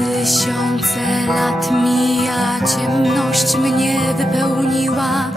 Tysiące lat mija, ciemność mnie wypełniła,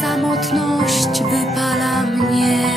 samotność wypala mnie.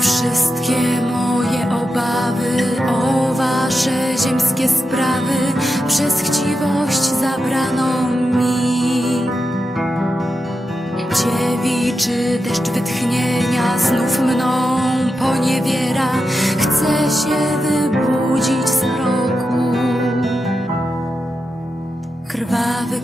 Wszystkie moje obawy o wasze ziemskie sprawy przez chciwość zabrano mi. Dziewiczy deszcz wytchnienia znów mną poniewiera, chcę się wybudzić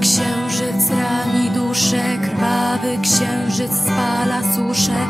księżyc rani duszę, krwawy księżyc spala suszę.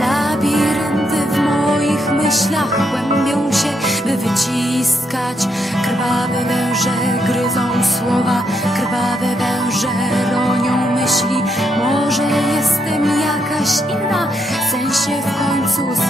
Labirynty w moich myślach kłębią się, by wyciskać. Krwawe węże gryzą słowa, krwawe węże ronią myśli. Może jestem jakaś inna, sen się w końcu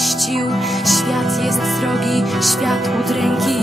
ziścił. Świat jest srogi, świat udręki,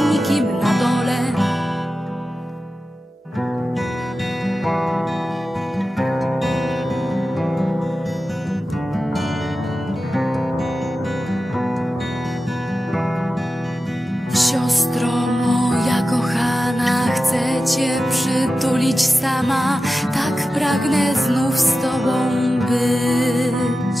cię przytulić sama, tak pragnę znów z tobą być.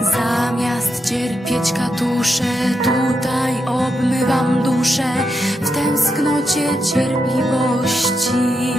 Zamiast cierpieć katusze, tutaj obmywam duszę w tęsknocie cierpliwości.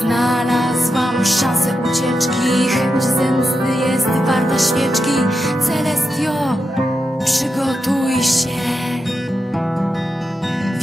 Znalazłam szansę ucieczki, chęć zemsty jest warta świeczki. Celestio,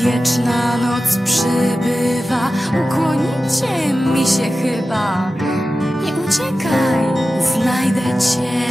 Wieczna noc przybywa, ukłonicie mi się chyba. Nie uciekaj, znajdę cię.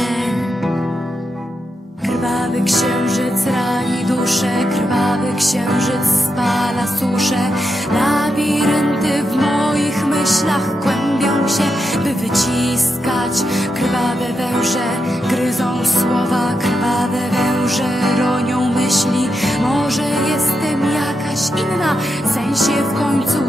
Krwawy księżyc rani duszę, krwawy księżyc spala suszę. Labirynty w moich myślach kłębią się, by wyciskać. Krwawe węże gryzą słowa, krwawe węże ronią myśli. Może jestem jakaś inna, sen się w końcu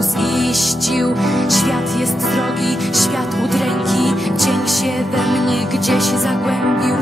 ziścił. Świat jest drogi, świat udręki, cień się we mnie gdzieś zagłębił.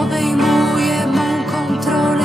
Obejmuje mą kontrolę,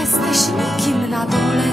jesteś nikim na dole.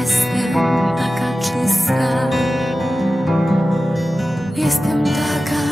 Jestem taka czysta, jestem taka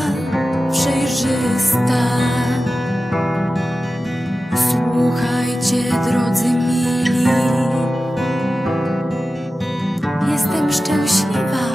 przejrzysta. Szczęśliwa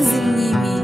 z nimi.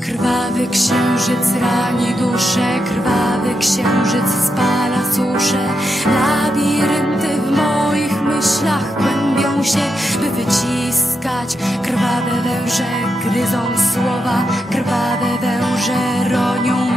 Krwawy księżyc rani duszę, krwawy księżyc spala suszę. Labirynty w moich myślach kłębią się, by wyciskać. Krwawe węże gryzą słowa, krwawe węże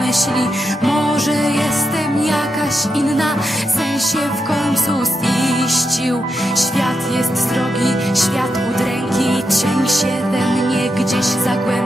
myśli. Może jestem jakaś inna, sen się w końcu ziścił. Świat jest srogi, świat udręki, cień się we mnie gdzieś zagłębił.